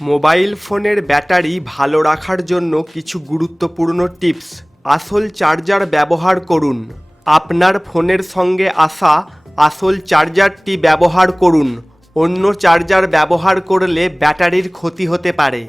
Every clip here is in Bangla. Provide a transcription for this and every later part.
মোবাইল ফোনের ব্যাটারি ভালো রাখার জন্য কিছু গুরুত্বপূর্ণ টিপস। আসল চার্জার ব্যবহার করুন। আপনার ফোনের সঙ্গে আসা আসল চার্জারটি ব্যবহার করুন। অন্য চার্জার ব্যবহার করলে ব্যাটারির ক্ষতি হতে পারে।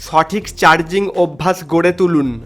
সঠিক চার্জিং অভ্যাস গড়ে তুলুন।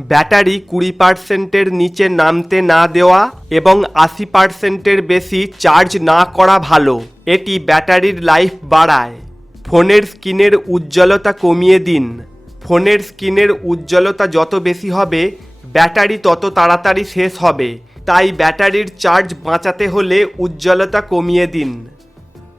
ব্যাটারি কুড়ি পার্সেন্টের নিচে নামতে না দেওয়া এবং আশি পার্সেন্টের বেশি চার্জ না করা ভালো। এটি ব্যাটারির লাইফ বাড়ায়। ফোনের স্ক্রিনের উজ্জ্বলতা কমিয়ে দিন। ফোনের স্ক্রিনের উজ্জ্বলতা যত বেশি হবে, ব্যাটারি তত তাড়াতাড়ি শেষ হবে। তাই ব্যাটারির চার্জ বাঁচাতে হলে উজ্জ্বলতা কমিয়ে দিন।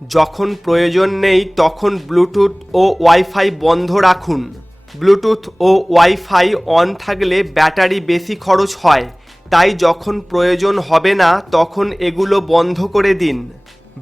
যখন প্রয়োজন নেই, তখন ব্লুটুথ ও ওয়াইফাই বন্ধ রাখুন। ব্লুটুথ ও ওয়াইফাই অন থাকলে ব্যাটারি বেশি খরচ হয়। তাই যখন প্রয়োজন হবে না, তখন এগুলো বন্ধ করে দিন।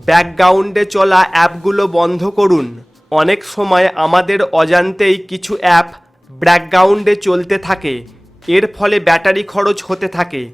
ব্যাকগ্রাউন্ডে চলা অ্যাপগুলো বন্ধ করুন। অনেক সময় আমাদের অজান্তেই কিছু অ্যাপ ব্যাকগ্রাউন্ডে চলতে থাকে। এর ফলে ব্যাটারি খরচ হতে থাকে।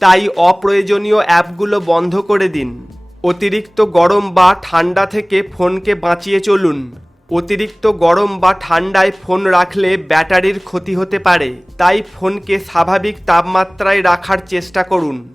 তাই অপ্রয়োজনীয় অ্যাপগুলো বন্ধ করে দিন। অতিরিক্ত গরম বা ঠান্ডা থেকে ফোনকে বাঁচিয়ে চলুন। অতিরিক্ত গরম বা ঠান্ডায় ফোন রাখলে ব্যাটারির ক্ষতি হতে পারে। তাই ফোনকে স্বাভাবিক তাপমাত্রায় রাখার চেষ্টা করুন।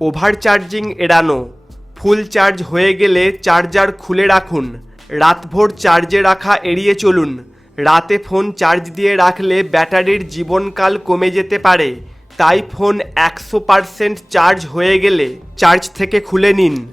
ওভার চার্জিং এড়ানো। ফুল চার্জ হয়ে গেলে চার্জার খুলে রাখুন। রাতভর চার্জে রাখা এড়িয়ে চলুন। রাতে ফোন চার্জ দিয়ে রাখলে ব্যাটারির জীবনকাল কমে যেতে পারে। তাই ফোন একশো পারসেন্ট চার্জ হয়ে গেলে চার্জ থেকে খুলে নিন।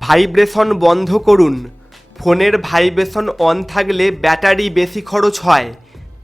ভাইব্রেশন বন্ধ করুন। ফোনের ভাইব্রেশন অন থাকলে ব্যাটারি বেশি খরচ হয়।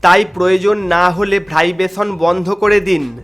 তাই প্রয়োজন না হলে ভাইব্রেশন বন্ধ করে দিন।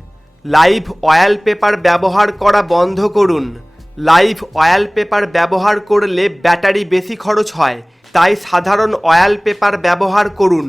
লাইভ অয়েল পেপার ব্যবহার করা বন্ধ করুন। লাইভ অয়েল পেপার ব্যবহার করলে ব্যাটারি বেশি খরচ হয়, তাই সাধারণ অয়েল পেপার ব্যবহার করুন।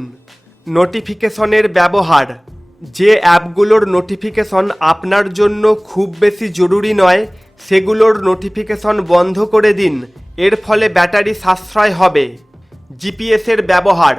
নোটিফিকেশনের ব্যবহার। যে অ্যাপগুলোর নোটিফিকেশন আপনার জন্য খুব বেশি জরুরি নয়, সেগুলোর নোটিফিকেশন বন্ধ করে দিন, এর ফলে ব্যাটারি সাশ্রয় হবে। জিপিএসের ব্যবহার।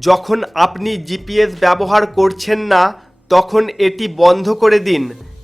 যখন আপনি জিপিএস ব্যবহার করছেন না, তখন এটি বন্ধ করে দিন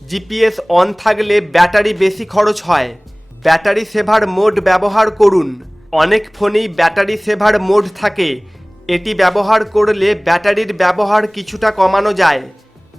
জিপিএস অন থাকলে ব্যাটারি বেশি খরচ হয়। ব্যাটারি সেভার মোড ব্যবহার করুন। অনেক ফোনেই ব্যাটারি সেভার মোড থাকে। এটি ব্যবহার করলে ব্যাটারির ব্যবহার কিছুটা কমানো যায়।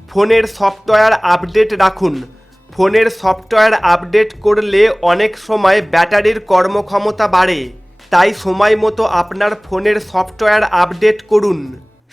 ফোনের সফটওয়্যার আপডেট রাখুন। ফোনের সফটওয়্যার আপডেট করলে অনেক সময় ব্যাটারির কর্মক্ষমতা বাড়ে। তাই সময় মতো আপনার ফোনের সফটওয়্যার আপডেট করুন।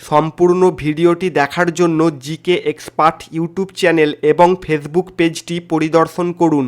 সম্পূর্ণ ভিডিওটি দেখার জন্য জিকে এক্সপার্ট ইউটিউব চ্যানেল এবং ফেসবুক পেজটি পরিদর্শন করুন।